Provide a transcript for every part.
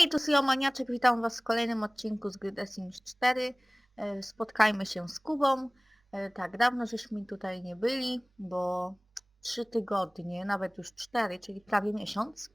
Hej, tu Syomaniaczek, witam Was w kolejnym odcinku z gry The Sims 4. E, Spotkajmy się z Kubą. E, Tak, dawno żeśmy tutaj nie byli, bo trzy tygodnie, nawet już cztery, czyli prawie miesiąc.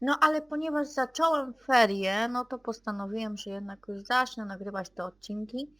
No ale ponieważ zacząłem ferie, no to postanowiłem, że jednak już zacznę nagrywać te odcinki.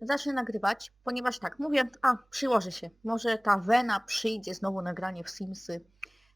Zacznę nagrywać, ponieważ tak, mówię, a przyłoży się, może ta Wena przyjdzie znowu nagranie w Simsy,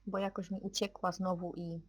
bo jakoś mi uciekła znowu i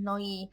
no i...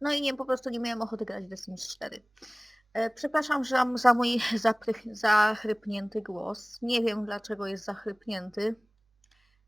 No i nie, po prostu nie miałem ochoty grać w Sims 4. E, Przepraszam za, za mój zachrypnięty głos. Nie wiem dlaczego jest zachrypnięty.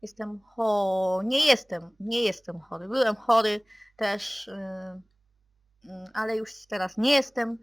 Jestem cho... Nie jestem, nie jestem chory. Byłem chory też, yy, yy, ale już teraz nie jestem.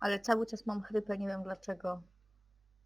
Ale cały czas mam chrypę, nie wiem dlaczego.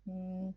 Mm,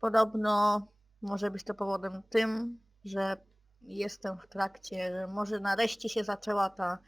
Podobno może być to powodem tym, że jestem w trakcie, że może nareszcie się zaczęła ta,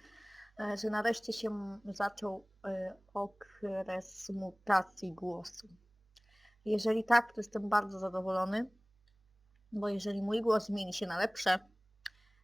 e, że nareszcie się zaczął e, okres mutacji głosu. Jeżeli tak, to jestem bardzo zadowolony, bo jeżeli mój głos zmieni się na lepsze,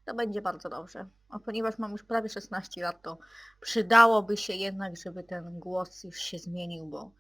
to będzie bardzo dobrze. A ponieważ mam już prawie 16 lat, to przydałoby się jednak, żeby ten głos już się zmienił, bo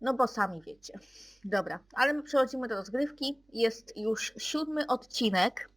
no bo sami wiecie. Dobra, ale my przechodzimy do rozgrywki. Jest już siódmy odcinek.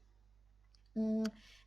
Mm,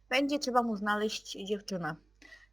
Będzie trzeba mu znaleźć dziewczynę.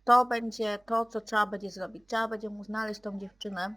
To będzie to, co trzeba będzie zrobić. Trzeba będzie mu znaleźć tą dziewczynę,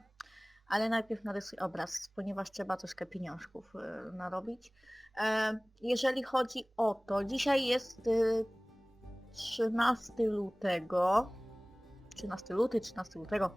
ale najpierw narysuj obraz, ponieważ trzeba troszkę pieniążków y, narobić. E, Jeżeli chodzi o to, dzisiaj jest y, 13 lutego. 13 luty, 13 lutego.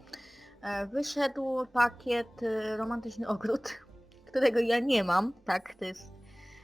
E, Wyszedł pakiet y, Romantyczny Ogród, którego ja nie mam, tak, to jest,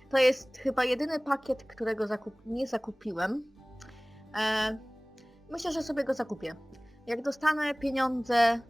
to jest chyba jedyny pakiet, którego zakup, nie zakupiłem. E, myślę, że sobie go zakupię. Jak dostanę pieniądze, e,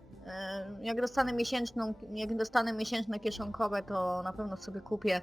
jak dostanę miesięczną, jak dostanę miesięczne kieszonkowe, to na pewno sobie kupię,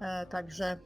e, także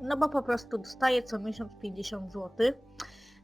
no bo po prostu dostaję co miesiąc 50 zł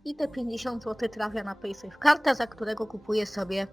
i te 50 zł trafia na PaySafe kartę, za którego kupuję sobie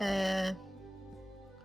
e,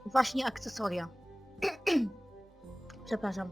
właśnie akcesoria. Przepraszam.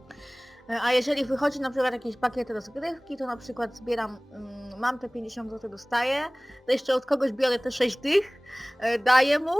E, A jeżeli wychodzi na przykład jakiś pakiet rozgrywki, to na przykład zbieram, mm, mam te 50 zł, dostaję, to jeszcze od kogoś biorę te 6 tych, e, daję mu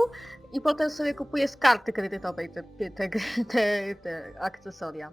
i potem sobie kupuję z karty kredytowej te, te, te, te akcesoria.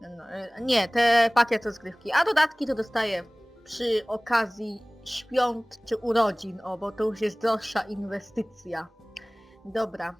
No, e, nie, te pakiet rozgrywki, a dodatki to dostaję przy okazji świąt czy urodzin, o, bo to już jest droższa inwestycja. Dobra.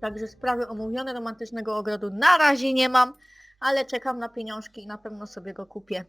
Także sprawy omówione romantycznego ogrodu na razie nie mam, ale czekam na pieniążki i na pewno sobie go kupię,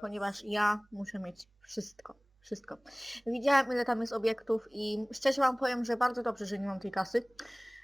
ponieważ ja muszę mieć wszystko. Wszystko. Widziałem ile tam jest obiektów i szczerze wam powiem, że bardzo dobrze, że nie mam tej kasy,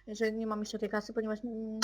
że nie mam jeszcze tej kasy, ponieważ mm,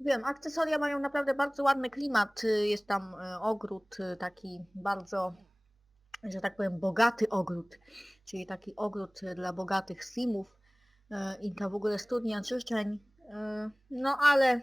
wiem, akcesoria mają naprawdę bardzo ładny klimat. Y, Jest tam y, ogród y, taki bardzo że tak powiem, bogaty ogród, czyli taki ogród y, dla bogatych simów y, i ta w ogóle studnia życzeń. y, No ale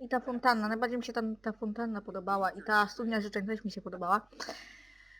i ta fontanna, najbardziej mi się tam ta fontanna podobała i ta studnia życzeń też mi się podobała.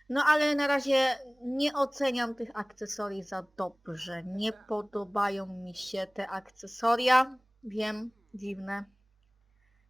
No ale na razie nie oceniam tych akcesorii za dobrze. Nie podobają mi się te akcesoria. Wiem, dziwne.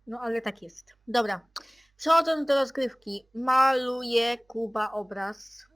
No ale tak jest. Dobra. Przechodząc do rozgrywki. Maluję Kuba obraz.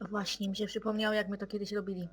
Właśnie mi się przypomniało, jak my to kiedyś robili.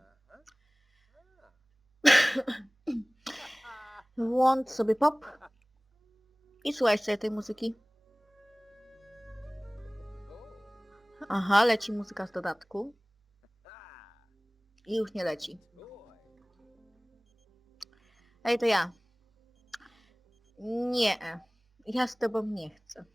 Włącz sobie pop i słuchaj sobie tej muzyki. Aha, leci muzyka z dodatku. I już nie leci. Ej, to ja. Nie. Ja z tobą nie chcę.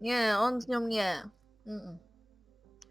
Nie, on z nią nie. Mm-mm.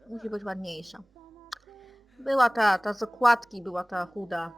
Musi być ładniejsza. Była ta, ta z okładki była ta chuda.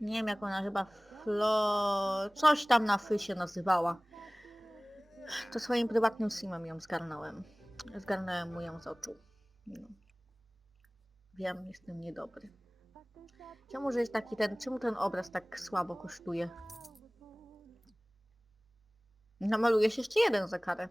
Nie wiem jak ona chyba Flo... Coś tam na fy się nazywała. To swoim prywatnym simem ją zgarnąłem. Zgarnąłem mu ją z oczu. No. Wiem, jestem niedobry. Czemu, że jest taki ten... Czemu ten obraz tak słabo kosztuje? Namalujesz jeszcze jeden za karę.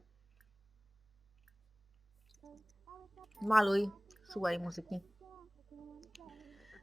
Maluj. Słuchaj muzyki.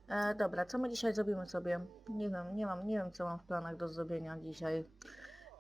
E, dobra, co my dzisiaj zrobimy sobie? Nie wiem, nie mam, nie wiem co mam w planach do zrobienia dzisiaj.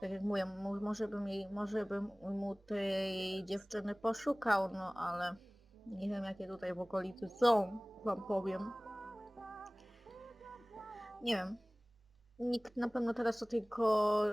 Tak jak mówię, mo- może bym jej, może bym mu tej dziewczyny poszukał, no ale nie wiem jakie tutaj w okolicy są, wam powiem. Nie wiem. Nikt na pewno teraz o tej go...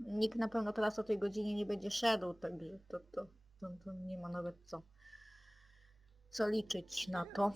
Nikt na pewno teraz o tej godzinie nie będzie szedł, także to, to, to, to nie ma nawet co, co liczyć na to.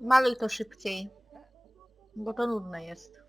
Maluj to szybciej, bo to nudne jest.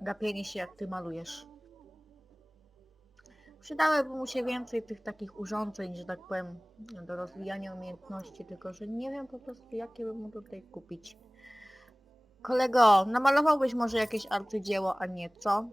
Gapienie się jak ty malujesz. Przydałyby mu się więcej tych takich urządzeń, że tak powiem, do rozwijania umiejętności, tylko że nie wiem po prostu jakie bym mu tutaj kupić. Kolego, namalowałbyś może jakieś arcydzieło, a nie co?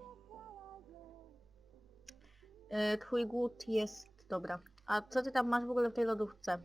Yy, twój głód jest... Dobra. A co ty tam masz w ogóle w tej lodówce?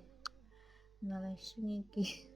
Naleśniki.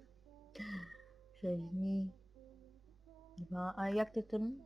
6 dni. Dwa. A jak ty tym?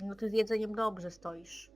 No ty z jedzeniem dobrze stoisz.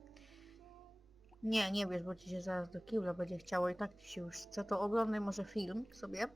Nie, nie wiesz, bo ci się zaraz do kibla będzie chciało i tak ci się już chce, to oglądaj może film sobie.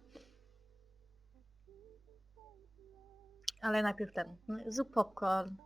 Ale najpierw ten, zrób popcorn.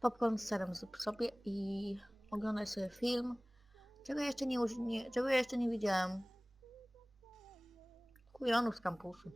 Popcorn z serem zrób sobie i oglądaj sobie film. Czego jeszcze nie, nie, czego jeszcze nie widziałem? Kujonów z kampusu.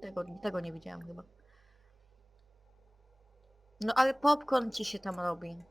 Tego, tego nie widziałem chyba. No ale popcorn ci się tam robi.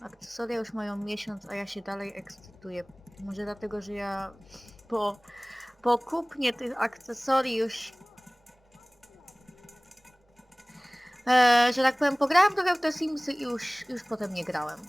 Akcesoria już mają miesiąc, a ja się dalej ekscytuję. Może dlatego, że ja po, po kupnie tych akcesorii już... E, że tak powiem, pograłem trochę w te Simsy i już, już potem nie grałem.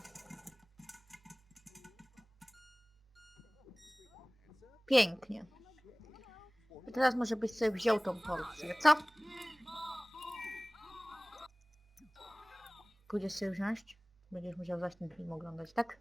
Pięknie. Teraz może byś sobie wziął tą porcję, co? Pójdziesz sobie wziąć? Będziesz musiał zaś ten film oglądać, tak?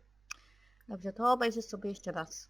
Dobrze, to obejrzysz sobie jeszcze raz.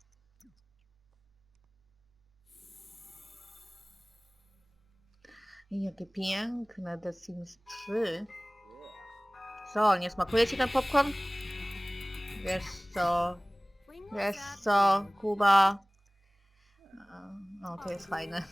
I jakie piękne The Sims 3. Co, nie smakuje ci ten popcorn? Wiesz co, wiesz co, Kuba? No, to jest fajne.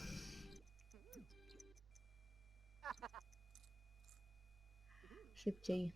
Szybciej.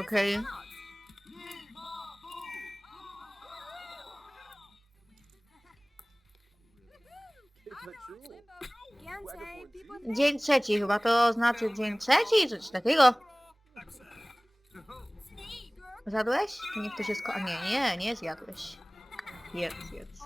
Okej. Dzień trzeci chyba, to znaczy dzień trzeci, czy coś takiego? Zjadłeś? Czy nie ktoś jest ko... A nie, nie, nie zjadłeś. Jedz, jedz.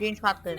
Dzień czwarty.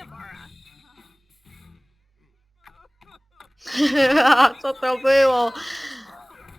Co to było?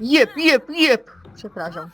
Jep, jep, jep. Przepraszam.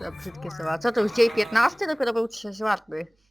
Za brzydkie słowa. Co to już dzień 15? Dopiero był czwarty.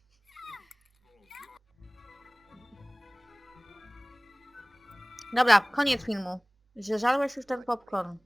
Dobra, koniec filmu. Że żarłeś już ten popcorn.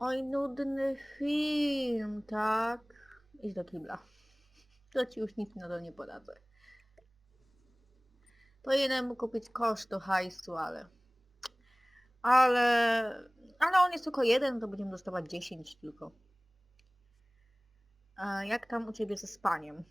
Oj, nudny film, tak? Idź do kibla. To ci już nic na to nie poradzę. Powinienem mu kupić kosz do hajsu, ale... Ale... Ale on jest tylko jeden, to będziemy dostawać 10 tylko. A jak tam u ciebie ze spaniem?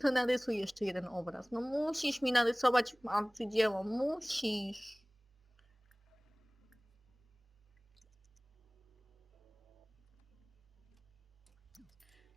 To narysuj jeszcze jeden obraz. No musisz mi narysować arcydzieło, musisz.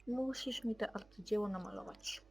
Musisz mi te arcydzieło namalować.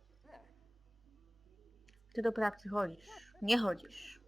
Ty do pracy chodzisz. Nie chodzisz.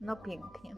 No pięknie.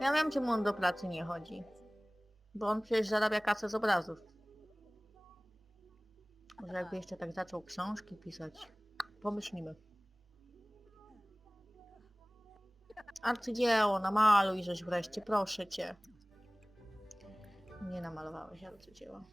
Ja wiem, czemu on do pracy nie chodzi. Bo on przecież zarabia kasę z obrazów. Może jakby jeszcze tak zaczął książki pisać. Pomyślimy. Arcydzieło, namaluj żeś wreszcie, proszę cię. Nie namalowałeś arcydzieła.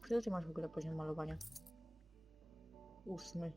Który ty masz w ogóle poziom malowania? Ósmy.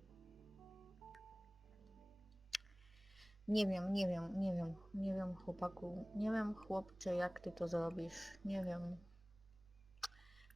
Nie wiem, nie wiem, nie wiem, nie wiem chłopaku, nie wiem chłopcze jak ty to zrobisz, nie wiem.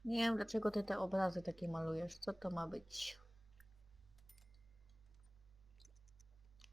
Nie wiem dlaczego ty te obrazy takie malujesz, co to ma być?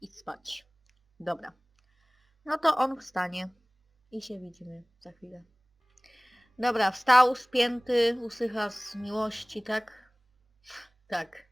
i spać. Dobra. No to on wstanie i się widzimy za chwilę. Dobra, wstał, spięty, usycha z miłości, tak? Tak.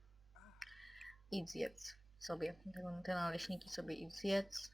Idź zjedz sobie. Te- naleśniki sobie idź zjedz.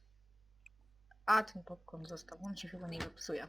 A ten popcorn został, on się chyba nie zepsuje.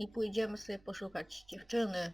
I pójdziemy sobie poszukać dziewczyny.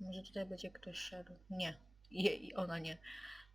Może tutaj będzie ktoś szedł? Nie. Jej, ona nie.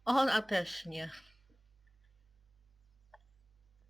Ona też nie.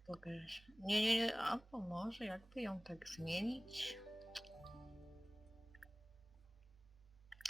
Pokaż. Nie, nie, nie. A może jakby ją tak zmienić?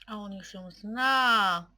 A on już ją zna.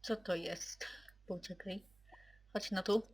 Co to jest? Poczekaj. Chodź na tu.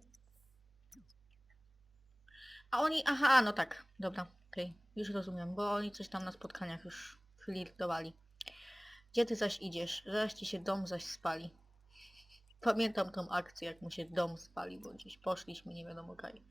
A oni, aha, no tak, dobra, okej, już rozumiem, bo oni coś tam na spotkaniach już flirtowali. Gdzie ty zaś idziesz? Zaraz ci się dom zaś spali. Pamiętam tą akcję, jak mu się dom spali, bo gdzieś poszliśmy, nie wiadomo kaj.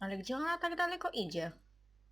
Ale gdzie ona tak daleko idzie?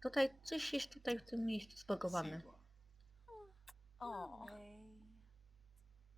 Tutaj, coś jest tutaj w tym miejscu zbagowane. O.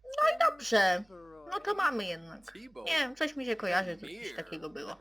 No i dobrze, no to mamy jednak. Nie wiem, coś mi się kojarzy, że coś takiego było.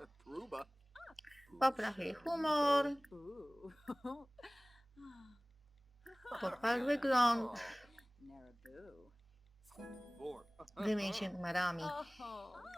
Popraw jej humor, popraw wygląd, wymień się numerami,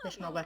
też nowe.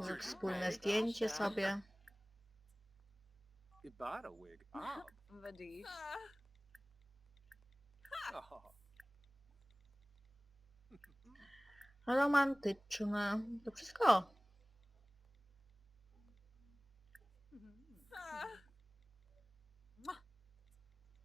Zrób wspólne zdjęcie sobie. Wig. Vadish. Oh. Romantyczne. To wszystko.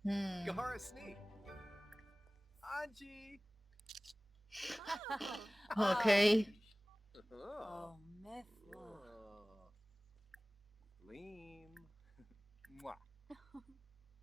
Hmm. Sneak. Anji. Okej. Oh.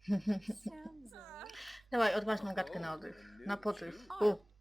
Dawaj, odważną gadkę na oddech. Na potyw. U.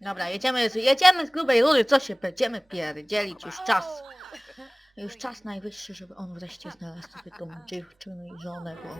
Dobra, jedziemy, z- jedziemy z grubej rury, co się będziemy pierdzielić, już czas. Już czas najwyższy, żeby on wreszcie znalazł sobie tą dziewczynę i żonę, bo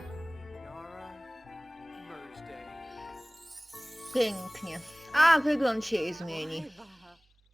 pięknie. A wygląd się jej zmieni.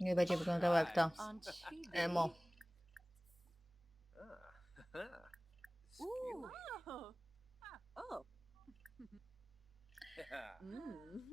Nie będzie wyglądała jak ta emo.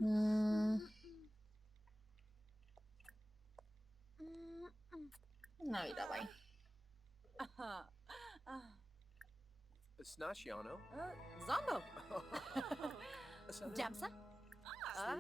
Mm. No i dawaj. Aha. Aha. Snasiano. E, Zondo! Jamsa? Tak.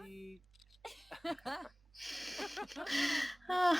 Tak.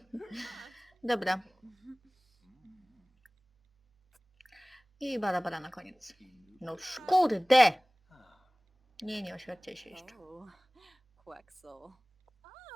Dobra. I bara bara na koniec. No kurde! Nie, nie oświadczaj się jeszcze. O,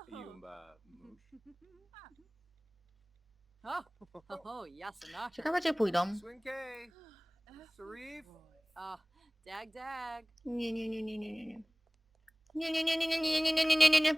Jumba. Moosh. Oh. Oh, Yasanasha. Ciekawe gdzie pójdą. Swinke. Sarif. Ah, dag dag. Nie, nie, nie, nie, nie, nie, nie. Nie, nie, nie, nie, nie, nie, nie, nie, nie, nie, nie, nie.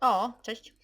O, cześć.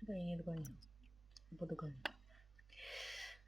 Chyba jej nie dogoni. Bo dogoni.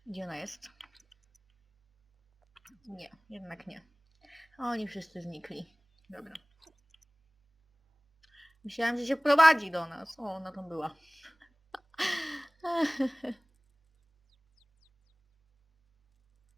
Gdzie ona jest? Nie, jednak nie. Oni wszyscy znikli. Dobra. Myślałem, że się prowadzi do nas. O, ona tam była.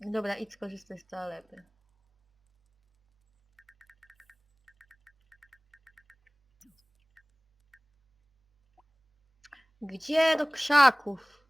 Dobra, idź skorzystaj z toalety. Gdzie do krzaków?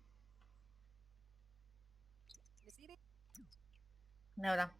Dobra.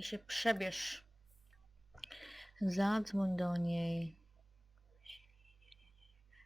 I się przebierz. Zadzwoń do niej.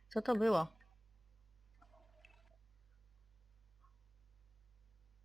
Co to było?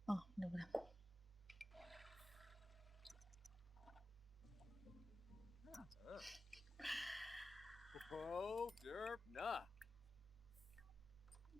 O, dobra.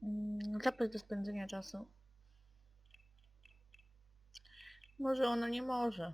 Mm, Zapyt do spędzenia czasu. Może ona nie może.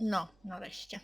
No, nareszcie.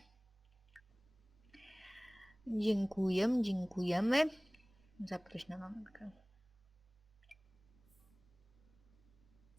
Dziękuję, dziękujemy. Zaproś na lampkę.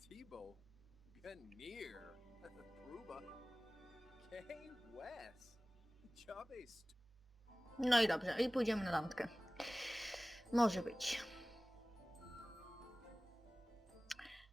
Tebow. Ganir. Pruba. Kay West. St- No i dobrze, i pójdziemy na lampkę. Może być.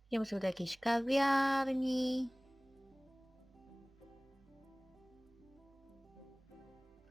Idziemy sobie do jakiejś kawiarni.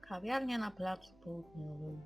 Kawiarnia na placu południowym.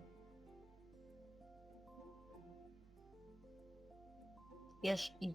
Wiesz, i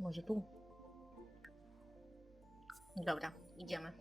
może tu? Dobra, idziemy.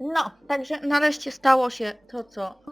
No, także nareszcie stało się to, co...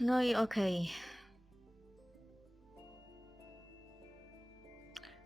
No i okej.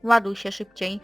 Ładuj się szybciej.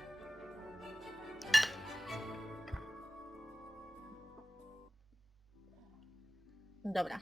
Dobra.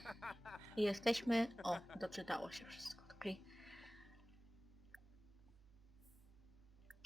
Jesteśmy... O, doczytało się wszystko, okej.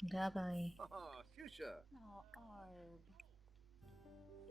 Dawaj. Oh, Fuchsia. Oh, Arb.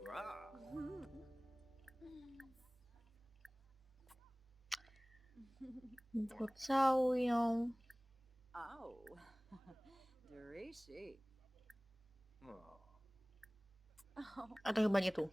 Rah. Pocałują. Oh. A to chyba nie tu.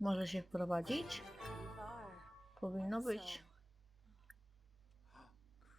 Może się wprowadzić? Powinno być.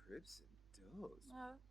Crimson Dose.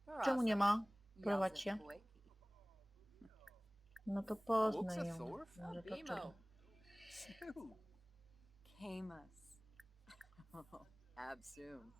Uh, Czemu nie ma? Prowadź się. No to poznaj ją. Może to. Camus. Absum.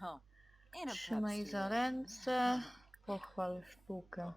No. A Trzymaj za ręce. Pochwal sztukę.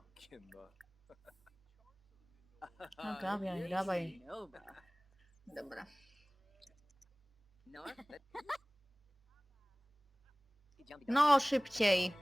No dawaj, dawaj. Dobra. No szybciej.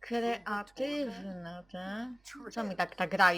Kreatywne te. Co mi tak ta gra...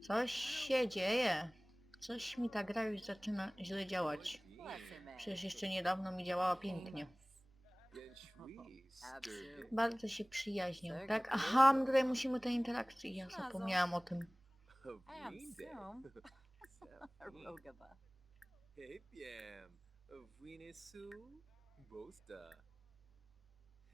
Coś się dzieje. Coś mi ta gra już zaczyna źle działać. Przecież jeszcze niedawno mi działała pięknie. Bardzo się przyjaźnią, tak? Aha, my tutaj musimy te interakcje. Ja zapomniałam o tym.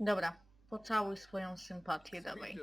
Dobra, pocałuj swoją sympatię, dawaj.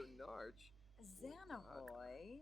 Xanahoy.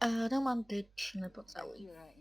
E, romantyczny pocałuj. Leonard.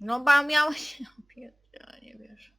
No ba, miałeś... Ja pierdzielę, nie wiesz.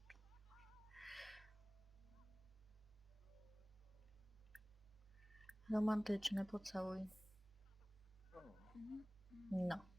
Romantyczny pocałuj. Oh. No.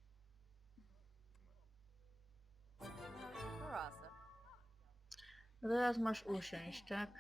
Teraz masz usiąść, tak?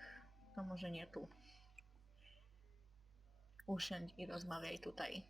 To może nie tu. Usiądź i rozmawiaj tutaj.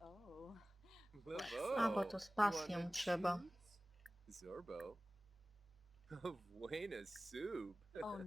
Oh. A, bo to z pasją trzeba. Zorbo. Buena soup. Oh.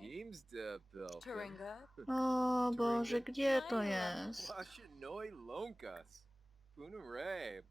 James de Belfin. Turinga. O Boże, gdzie to jest? Washinoi Lonkas. Punaray.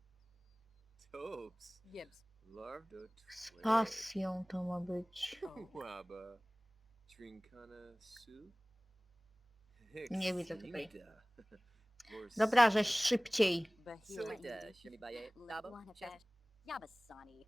Topes. Gibbs. Larvdo Z pasją to ma być. Waba. Trinkana soup. Nie widzę tutaj. Dobra, żeś szybciej. Soda. Shimibaye, Labo. Yabasani,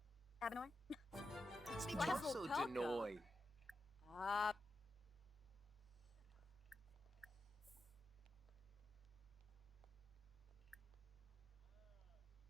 Torso. Denoy. Ah,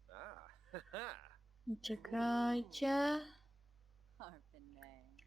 Ah. haha. Czekajcie.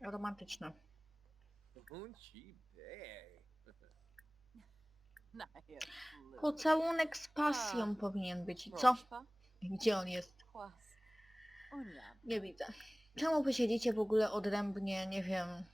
Romantyczne. Pocałunek z pasją powinien być. I co? Gdzie on jest? Nie widzę. Czemu wy siedzicie w ogóle odrębnie, nie wiem...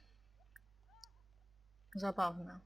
Zabawne.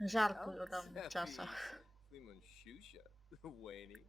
Żartuj o dawnych czasach.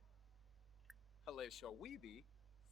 Limun Shusha. Wayne. Halesha Weeby.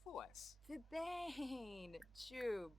Fues. Fibane. Chub.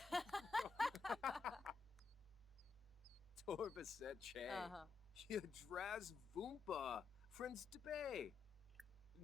Torbaset Che. Uh-huh. Yadraz Vumpa. Friends Debay.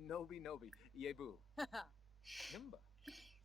Nobi Nobi. Yebu. Himba.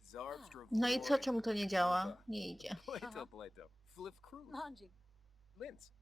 Zarbstra No i co, czemu to nie działa? Nie idzie. Plato Plato. Flip Crew. Manji. Linz.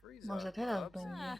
Frieza. Może teraz Bubs. będzie.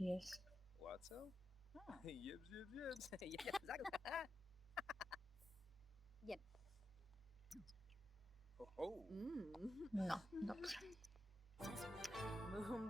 Jest. What's up? Huh. Yips, yips, yips. Yep. Ho, ho. Mm. No, dobrze.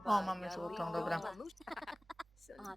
O, mamy złotą, dobra. Ah,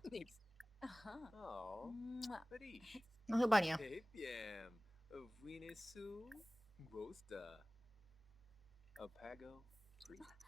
Uh-huh. Oh, Mwah. Barish. No chyba nie. Bosta. Apago. Priest.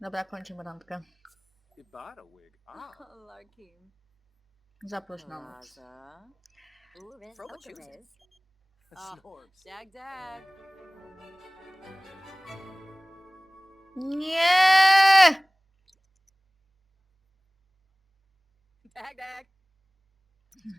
Dobra, kończymy randkę. Ibada wig. Ah. Larkim. Zaproś na noc. Choosing. Ah. Snorps. Dag dag. Nie! Dag dag.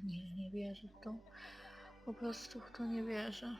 Nie, nie wierzę w to. Po prostu w to nie wierzę.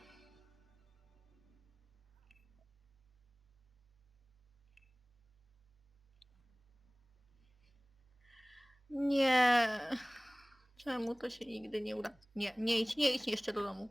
Nie. Czemu to się nigdy nie uda? Nie, nie idź, nie idź jeszcze do domu.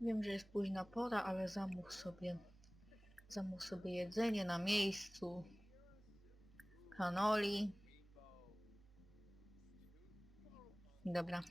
Wiem, że jest późna pora, ale zamów sobie. Zamów sobie jedzenie na miejscu. Kanoli. Dobra.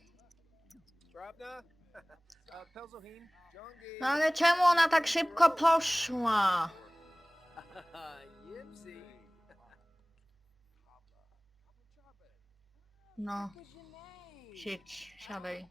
No ale czemu ona tak szybko poszła? No, siedź, siadaj.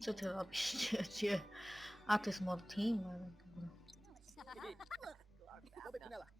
Co ty robisz, dziecię? A to jest Mortimer.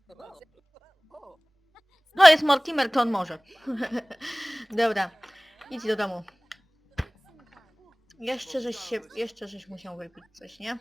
Dobra. No jest Mortimer, to on może. Dobra, idź do domu. Jeszcze żeś się, jeszcze żeś musiał wypić coś, nie?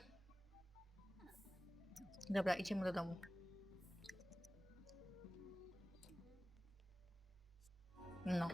Dobra, idziemy do domu. No.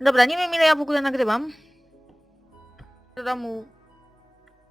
Dobra, nie wiem ile ja w ogóle nagrywam. Do domu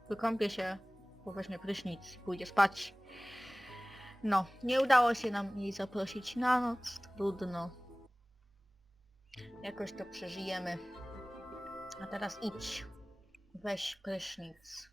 wykąpię się, bo weźmie prysznic pójdzie spać. No, nie udało się nam jej zaprosić na noc, trudno. Jakoś to przeżyjemy. A teraz idź. Weź prysznic.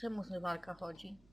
Czemu zmywarka chodzi?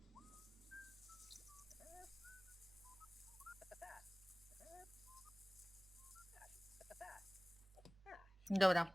Dobra.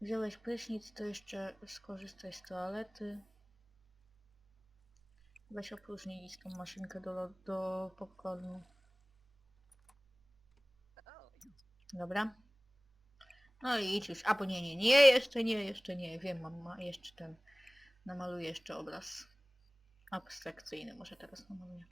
Wziąłeś prysznic, to jeszcze skorzystaj z toalety. Weź opróżnij tą maszynkę do, do popcornu. Dobra. No i idź już. A bo nie, nie, nie, jeszcze nie, jeszcze nie. Wiem, mam ma jeszcze ten. Namaluję jeszcze obraz. Abstrakcyjny może teraz namaluję.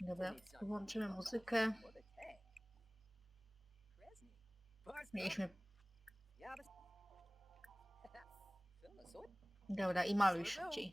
Dobra, włączymy muzykę. Mieliśmy... Dobra, i maluj szybciej.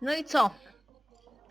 No i co?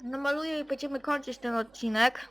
Namaluję i będziemy kończyć ten odcinek.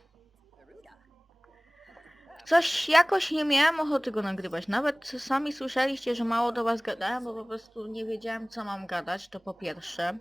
Coś jakoś nie miałem ochoty go nagrywać. Nawet sami słyszeliście, że mało do was gadałem, bo po prostu nie wiedziałem co mam gadać, to po pierwsze.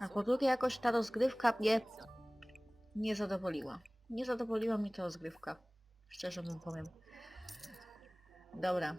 A po drugie jakoś ta rozgrywka mnie nie zadowoliła. Nie zadowoliła mnie ta rozgrywka. Szczerze wam powiem. Dobra.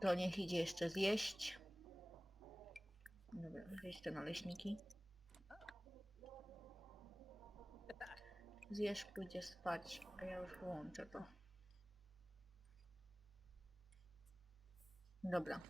To niech idzie jeszcze zjeść. Dobra, zjeść te naleśniki. Zjesz, pójdzie spać, a ja już wyłączę to. Dobra.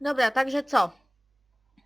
Dobra, także co?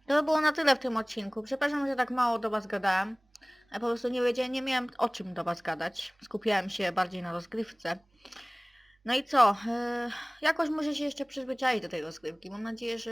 To by było na tyle w tym odcinku. Przepraszam, że tak mało do was gadałem. Ja po prostu nie wiedziałem, nie miałem o czym do was gadać. Skupiałem się bardziej na rozgrywce. No i co? Yy, jakoś muszę się jeszcze przyzwyczaić do tej rozgrywki. Mam nadzieję, że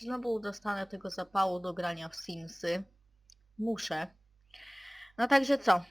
znowu dostanę tego zapału do grania w Simsy. Muszę. No także co?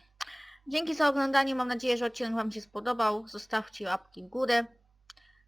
Dzięki za oglądanie. Mam nadzieję, że odcinek wam się spodobał. Zostawcie łapki w górę,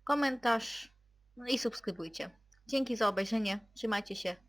komentarz no i subskrybujcie. Dzięki za obejrzenie. Trzymajcie się